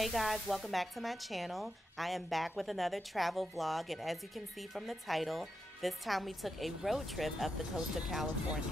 Hey guys, welcome back to my channel. I am back with another travel vlog and as you can see from the title, this time we took a road trip up the coast of California.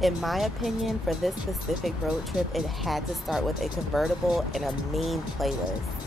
In my opinion, for this specific road trip, it had to start with a convertible and a mean playlist.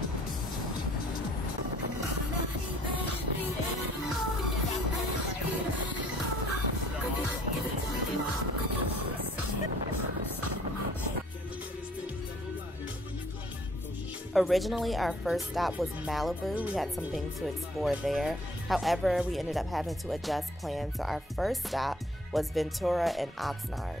Originally, our first stop was Malibu. We had some things to explore there. However, we ended up having to adjust plans, so our first stop was Ventura and Oxnard.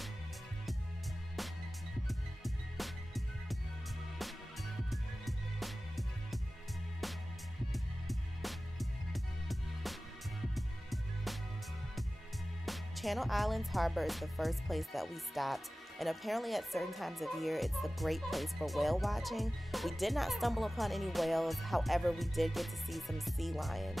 Channel Islands Harbor is the first place that we stopped and apparently at certain times of year it's the great place for whale watching. We did not stumble upon any whales, however, we did get to see some sea lions.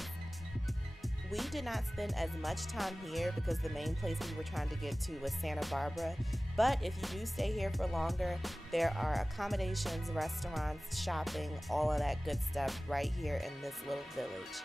We did not spend as much time here because the main place we were trying to get to was Santa Barbara. But if you do stay here for longer, there are accommodations, restaurants, shopping, all of that good stuff right here in this little village.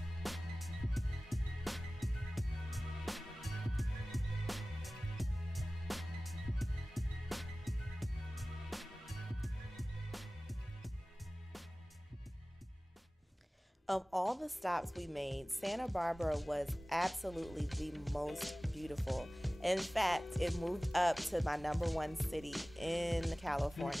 Of all the stops we made, Santa Barbara was absolutely the most beautiful. In fact, it moved up to my number one city in California.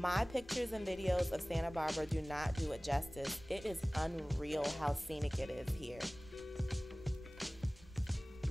My pictures and videos of Santa Barbara do not do it justice. It is unreal how scenic it is here.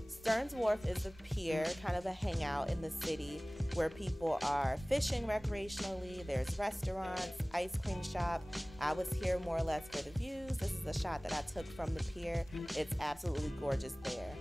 Stearns Wharf is a pier, kind of a hangout in the city where people are fishing recreationally. There's restaurants, ice cream shop. I was here more or less for the views. This is a shot that I took from the pier. It's absolutely gorgeous there.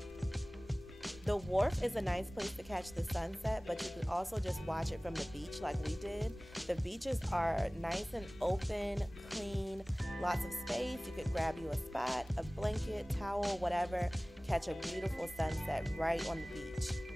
The wharf is a nice place to catch the sunset, but you can also just watch it from the beach like we did. The beaches are nice and open, clean, lots of space. You could grab you a spot, a blanket, towel, whatever, catch a beautiful sunset right on the beach.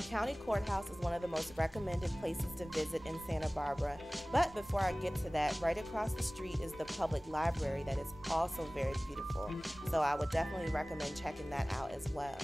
The county courthouse is one of the most recommended places to visit in Santa Barbara. But before I get to that, right across the street is the public library that is also very beautiful. So I would definitely recommend checking that out as well.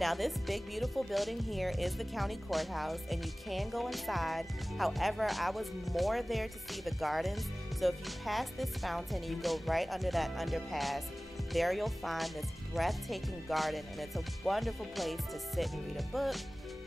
Now, this big, beautiful building here is the county courthouse, and you can go inside. However, I was more there to see the gardens. So, if you pass this fountain and you go right under that underpass, there you'll find this breathtaking garden, and it's a wonderful place to sit and read a book,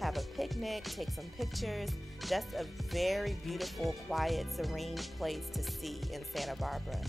have a picnic, take some pictures. Just a very beautiful, quiet, serene place to see in Santa Barbara.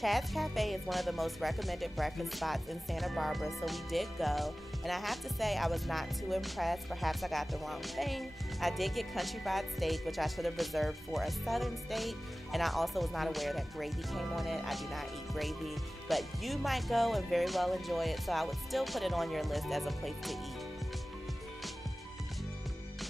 Chad's Cafe is one of the most recommended breakfast spots in Santa Barbara, so we did go. And I have to say, I was not too impressed. Perhaps I got the wrong thing. I did get country fried steak, which I should have reserved for a southern state. And I also was not aware that gravy came on it. I do not eat gravy, but you might go and very well enjoy it. So I would still put it on your list as a place to eat.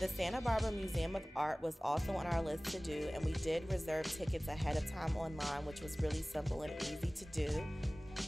The Santa Barbara Museum of Art was also on our list to do, and we did reserve tickets ahead of time online, which was really simple and easy to do.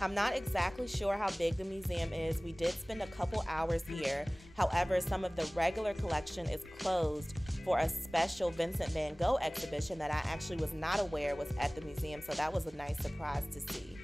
I'm not exactly sure how big the museum is. We did spend a couple hours here. However, some of the regular collection is closed for a special Vincent van Gogh exhibition that I actually was not aware was at the museum, so that was a nice surprise to see.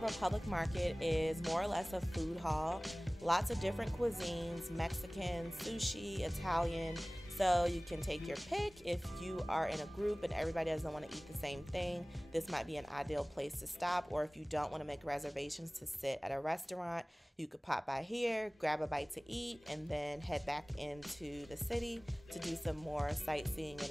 Santa Public Market is more or less a food hall. Lots of different cuisines Mexican, sushi, Italian. So you can take your pick. If you are in a group and everybody doesn't want to eat the same thing, this might be an ideal place to stop. Or if you don't want to make reservations to sit at a restaurant, you could pop by here, grab a bite to eat, and then head back into the city to do some more sightseeing and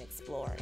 exploring.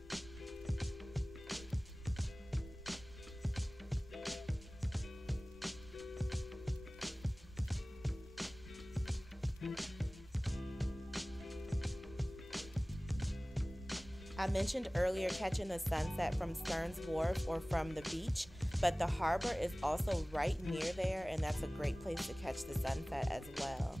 I mentioned earlier catching the sunset from Stearns Wharf or from the beach, but the harbor is also right near there, and that's a great place to catch the sunset as well.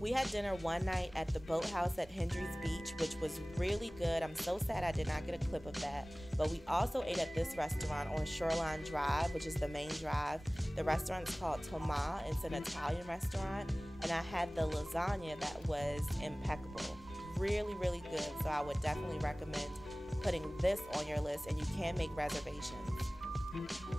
We had dinner one night at the boathouse at Hendry's Beach, which was really good. I'm so sad I did not get a clip of that. But we also ate at this restaurant on Shoreline Drive, which is the main drive. The restaurant is called Toma. It's an Italian restaurant. And I had the lasagna that was impeccable. Really, really good. So I would definitely recommend putting this on your list, and you can make reservations.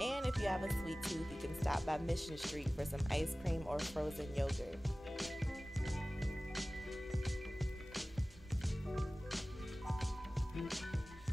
And if you have a sweet tooth, you can stop by Mission Street for some ice cream or frozen yogurt.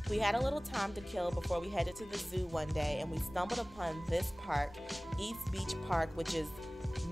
We had a little time to kill before we headed to the zoo one day, and we stumbled upon this park, East Beach Park, which is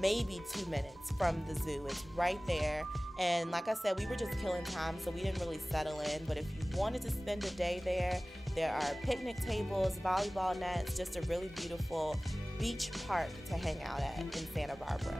maybe two minutes from the zoo. It's right there. And like I said, we were just killing time, so we didn't really settle in. But if you wanted to spend a day there, there are picnic tables, volleyball nets, just a really beautiful beach park to hang out at in Santa Barbara.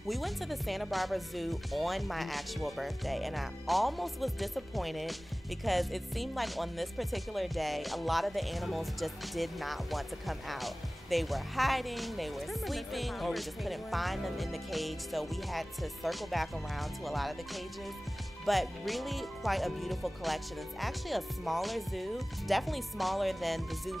We went to the Santa Barbara Zoo on my actual birthday, and I almost was disappointed because it seemed like on this particular day, a lot of the animals just did not want to come out. They were hiding, they were sleeping, or we just couldn't find them in the cage, so we had to circle back around to a lot of the cages but really quite a beautiful collection. It's actually a smaller zoo, definitely smaller than the zoo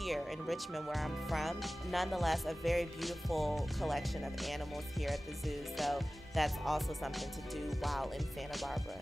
here in Richmond, where I'm from. Nonetheless, a very beautiful collection of animals here at the zoo. So that's also something to do while in Santa Barbara.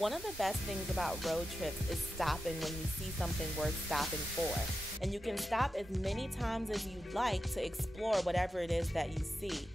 One of the best things about road trips is stopping when you see something worth stopping for. And you can stop as many times as you'd like to explore whatever it is that you see.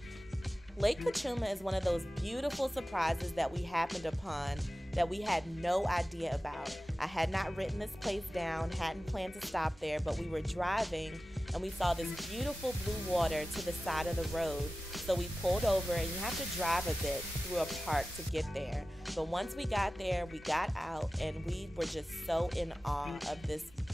Lake Cachuma is one of those beautiful surprises that we happened upon that we had no idea about. I had not written this place down, hadn't planned to stop there, but we were driving and we saw this beautiful blue water to the side of the road. So we pulled over, and you have to drive a bit through a park to get there. But once we got there, we got out, and we were just so in awe of this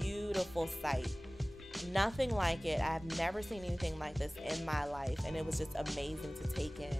beautiful sight. Nothing like it. I've never seen anything like this in my life, and it was just amazing to take in.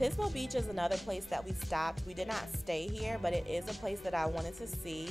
Pismo Beach is another place that we stopped. We did not stay here, but it is a place that I wanted to see,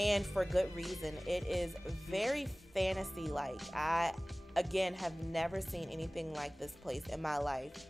and for good reason. It is very fantasy like. I, again, have never seen anything like this place in my life.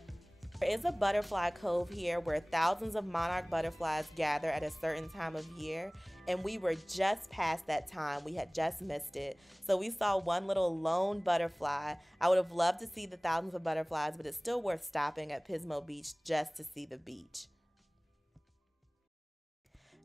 There is a butterfly cove here where thousands of monarch butterflies gather at a certain time of year, and we were just past that time. We had just missed it. So we saw one little lone butterfly. I would have loved to see the thousands of butterflies, but it's still worth stopping at Pismo Beach just to see the beach.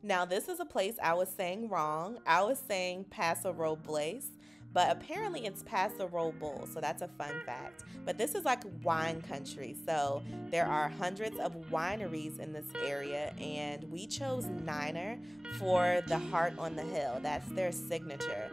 Now, this is a place I was saying wrong. I was saying Paso Robles but apparently it's Paso Robles, so that's a fun fact. But this is like wine country, so there are hundreds of wineries in this area, and we chose Niner for the Heart on the Hill. That's their signature.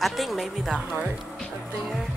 I think maybe the heart up there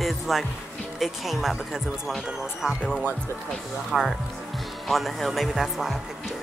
is like it came up because it was one of the most popular ones because of the heart on the hill. Maybe that's why I picked it.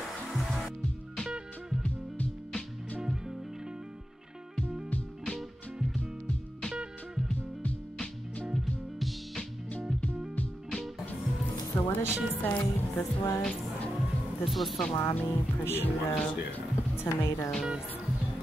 So what did she say this was? This was salami, prosciutto, tomatoes.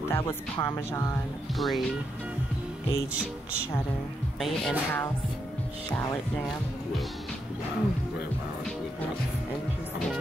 That was Parmesan, brie, aged cheddar, made in-house, shallot jam. That's interesting.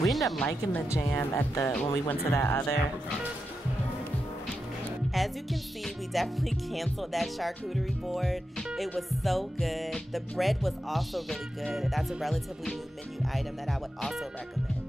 We ended up liking the jam at the when we went to that other. As you can see, we definitely canceled that charcuterie board. It was so good. The bread was also really good. That's a relatively new menu item that I would also recommend.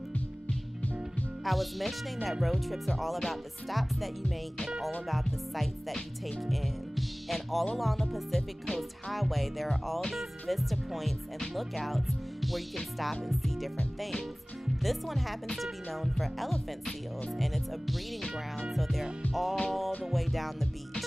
I was mentioning that road trips are all about the stops that you make and all about the sights that you take in. And all along the Pacific Coast Highway, there are all these vista points and lookouts where you can stop and see different things. This one happens to be known for elephant seals, and it's a breeding ground, so they're all the way down the beach.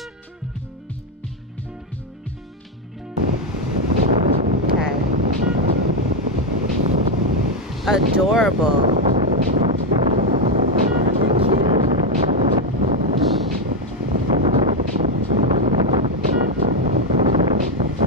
Okay. Adorable.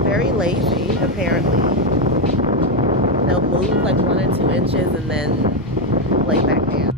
Very lazy, apparently. They'll move like one or two inches and then lay back down.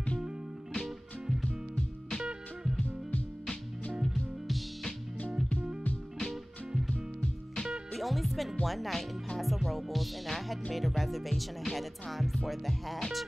We only spent one night in Paso Robles, and I had made a reservation ahead of time for the Hatch,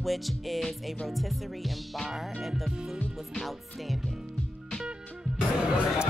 which is a rotisserie and bar, and the food was outstanding.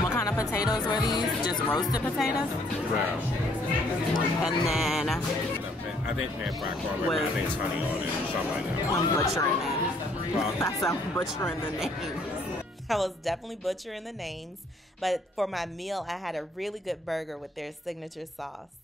What kind of potatoes were these? Just roasted potatoes? Right. And then I think pan fried cornbread, but I think it's honey on it or something like that. I'm butchering it. Huh? That's how I'm butchering the names. I was definitely butchering the names, but for my meal, I had a really good burger with their signature sauce.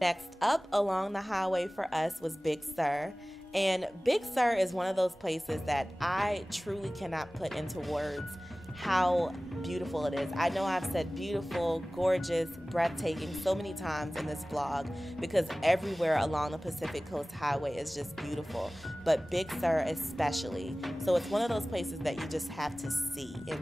Next up along the highway for us was Big Sur. And Big Sur is one of those places that I truly cannot put into words how beautiful it is. I know I've said beautiful, gorgeous, breathtaking so many times in this vlog because everywhere along the Pacific Coast Highway is just beautiful, but Big Sur especially. So it's one of those places that you just have to see in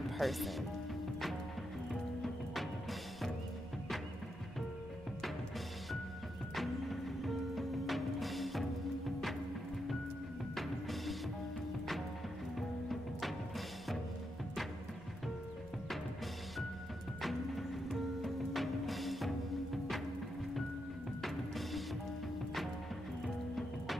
person.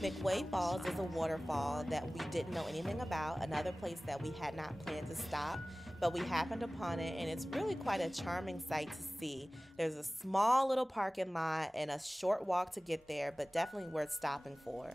McWay Falls is a waterfall that we didn't know anything about, another place that we had not planned to stop, but we happened upon it, and it's really quite a charming sight to see. There's a small little parking lot and a short walk to get there, but definitely worth stopping for.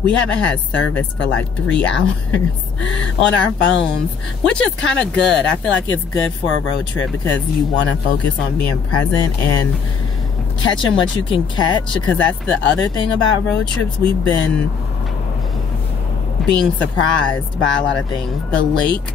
We haven't had service for like three hours on our phones, which is kind of good. I feel like it's good for a road trip because you want to focus on being present and catching what you can catch because that's the other thing about road trips. We've been being surprised by a lot of things. The lake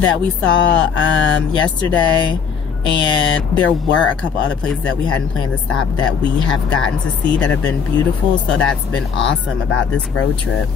that we saw um, yesterday and there were a couple other places that we hadn't planned to stop that we have gotten to see that have been beautiful. So that's been awesome about this road trip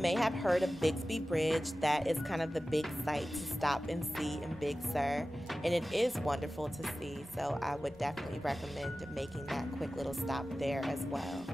may have heard of Bixby Bridge. That is kind of the big site to stop and see in Big Sur. And it is wonderful to see. So I would definitely recommend making that quick little stop there as well.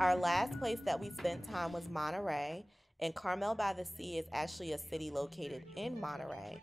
Our last place that we spent time was Monterey. And Carmel by the Sea is actually a city located in Monterey.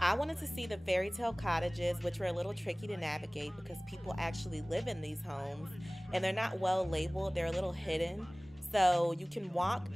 I wanted to see the fairy tale cottages, which were a little tricky to navigate because people actually live in these homes and they're not well labeled, they're a little hidden. So you can walk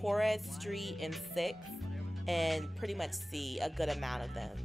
Torres Street and 6th and pretty much see a good amount of them.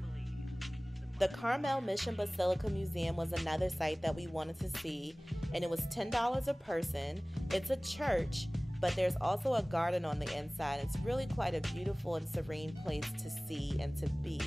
The Carmel Mission Basilica Museum was another site that we wanted to see, and it was $10 a person. It's a church, but there's also a garden on the inside. It's really quite a beautiful and serene place to see and to be.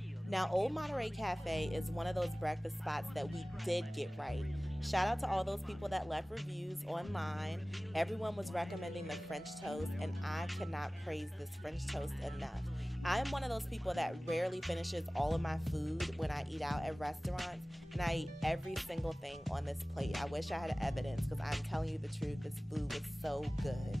Now, Old Monterey Cafe is one of those breakfast spots that we did get right. Shout out to all those people that left reviews online. Everyone was recommending the French toast, and I cannot praise this French toast enough. I am one of those people that rarely finishes all of my food when I eat out at restaurants, and I eat every single thing on this plate. I wish I had evidence because I'm telling you the truth, this food was so good.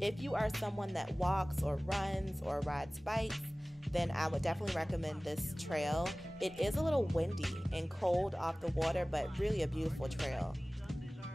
If you are someone that walks or runs or rides bikes, then I would definitely recommend this trail. It is a little windy and cold off the water, but really a beautiful trail.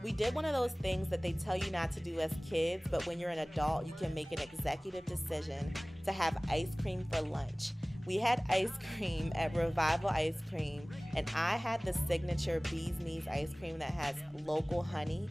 We did one of those things that they tell you not to do as kids, but when you're an adult, you can make an executive decision to have ice cream for lunch. We had ice cream at Revival Ice Cream, and I had the signature Bee's Knees ice cream that has local honey.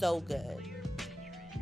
So good.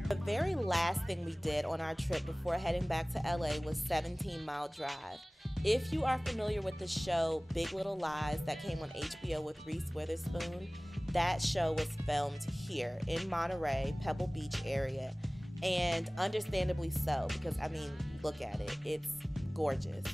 The very last thing we did on our trip before heading back to LA was 17 Mile Drive. If you are familiar with the show Big Little Lies that came on HBO with Reese Witherspoon, that show was filmed here in Monterey, Pebble Beach area. And understandably so, because I mean, look at it, it's gorgeous.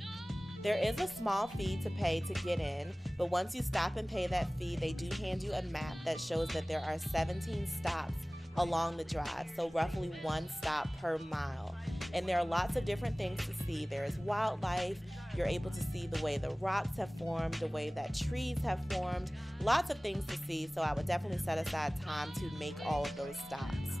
There is a small fee to pay to get in, but once you stop and pay that fee, they do hand you a map that shows that there are 17 stops along the drive, so roughly one stop per mile. And there are lots of different things to see. There is wildlife, you're able to see the way the rocks have formed, the way that trees have formed, lots of things to see. So I would definitely set aside time to make all of those stops.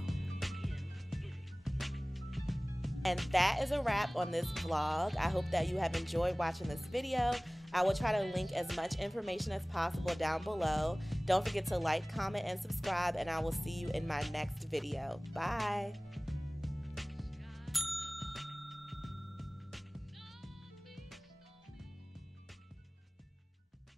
And that is a wrap on this vlog. I hope that you have enjoyed watching this video. I will try to link as much information as possible down below. Don't forget to like, comment, and subscribe, and I will see you in my next video. Bye.